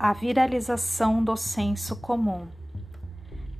A viralização do senso comum.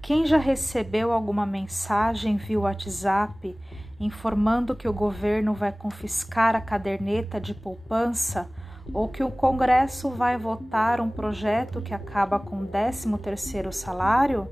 Quem já recebeu alguma mensagem via WhatsApp informando que o governo vai confiscar a caderneta de poupança ou que o Congresso vai votar um projeto que acaba com o 13º salário?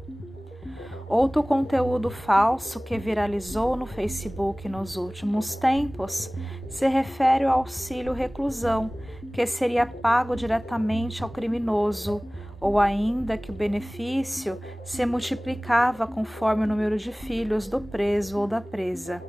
Outro conteúdo falso que viralizou no Facebook nos últimos tempos se refere ao auxílio reclusão, que seria pago diretamente ao criminoso, ou ainda que o benefício se multiplicava conforme o número de filhos do preso ou da presa.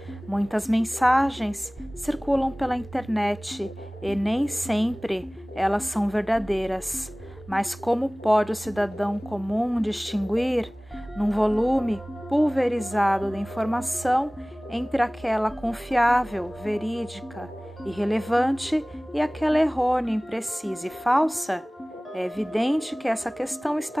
Muitas mensagens circulam pela internet e nem sempre elas são verdadeiras. Mas como pode o cidadão comum distinguir num volume pulverizado de informação entre aquela confiável, verídica e relevante e aquela errônea, imprecisa e falsa? É evidente que essa questão está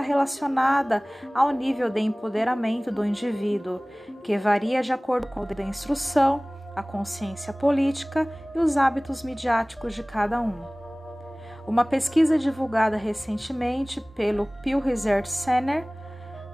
relacionada ao nível de empoderamento do indivíduo, que varia de acordo com a instrução, a consciência política e os hábitos midiáticos de cada um. Uma pesquisa divulgada recentemente pelo Pew Research Center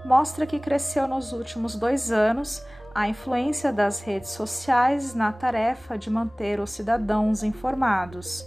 mostra que cresceu nos últimos dois anos a influência das redes sociais na tarefa de manter os cidadãos informados.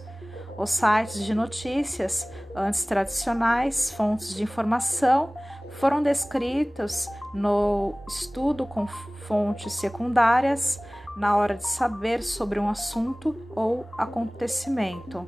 Os sites de notícias, antes tradicionais, fontes de informação, foram descritos no estudo com fontes secundárias na hora de saber sobre um assunto ou acontecimento.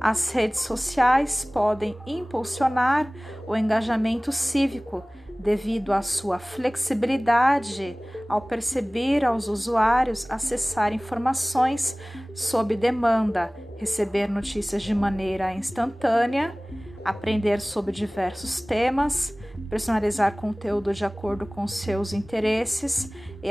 As redes sociais podem impulsionar o engajamento cívico devido à sua flexibilidade ao perceber aos usuários acessar informações sob demanda, receber notícias de maneira instantânea, aprender sobre diversos temas, personalizar conteúdo de acordo com seus interesses e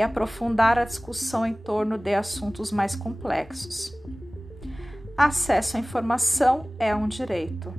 aprofundar a discussão em torno de assuntos mais complexos. Acesso à informação é um direito.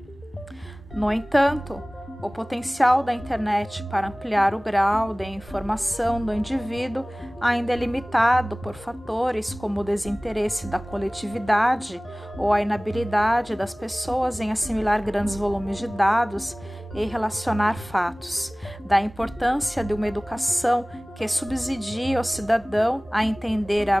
No entanto, o potencial da internet para ampliar o grau de informação do indivíduo ainda é limitado por fatores como o desinteresse da coletividade ou a inabilidade das pessoas em assimilar grandes volumes de dados e relacionar fatos, da importância de uma educação que subsidie o cidadão a entender a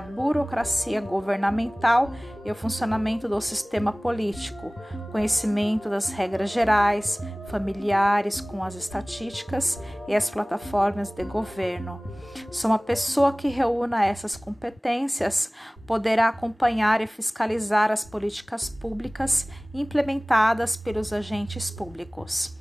burocracia governamental e o funcionamento do sistema político, conhecimento das regras gerais, familiares com as estatísticas e as plataformas de governo. Só uma pessoa que reúna essas competências poderá acompanhar e fiscalizar as políticas públicas implementadas pelos agentes públicos.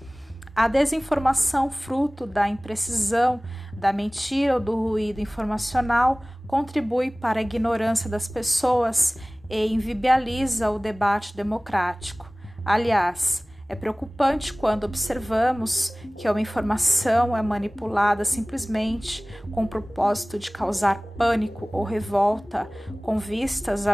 A desinformação, fruto da imprecisão, da mentira ou do ruído informacional, contribui para a ignorância das pessoas e invibializa o debate democrático. Aliás, é preocupante quando observamos que uma informação é manipulada simplesmente com o propósito de causar pânico ou revolta, com vistas a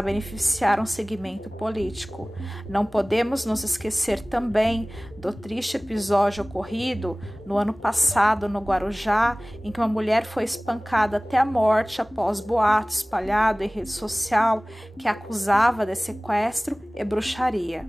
beneficiar um segmento político. Não podemos nos esquecer também do triste episódio ocorrido no ano passado no Guarujá, em que uma mulher foi espancada até a morte após boato espalhado em rede social que a acusava de sequestro e bruxaria.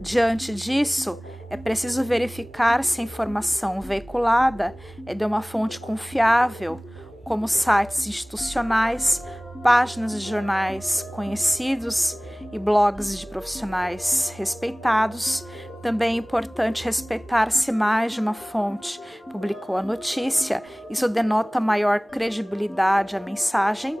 Diante disso, é preciso verificar se a informação veiculada é de uma fonte confiável, como sites institucionais, páginas de jornais conhecidos e blogs de profissionais respeitados, também é importante respeitar se mais de uma fonte publicou a notícia, isso denota maior credibilidade à mensagem.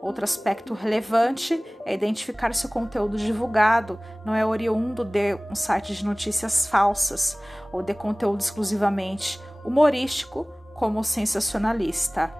Outro aspecto relevante é identificar se o conteúdo divulgado não é oriundo de um site de notícias falsas ou de conteúdo exclusivamente humorístico, como sensacionalista.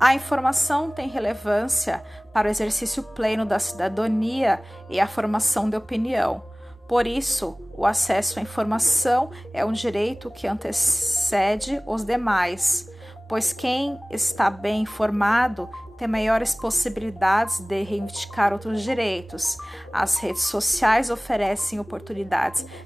A informação tem relevância para o exercício pleno da cidadania e a formação de opinião. Por isso, o acesso à informação é um direito que antecede os demais, pois quem está bem informado tem maiores possibilidades de reivindicar outros direitos. As redes sociais oferecem oportunidades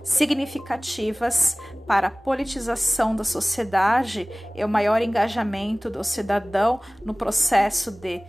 significativas para a politização da sociedade e o maior engajamento do cidadão no processo de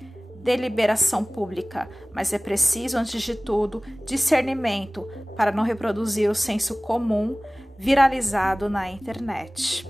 deliberação pública, mas é preciso, antes de tudo, discernimento para não reproduzir o senso comum viralizado na internet.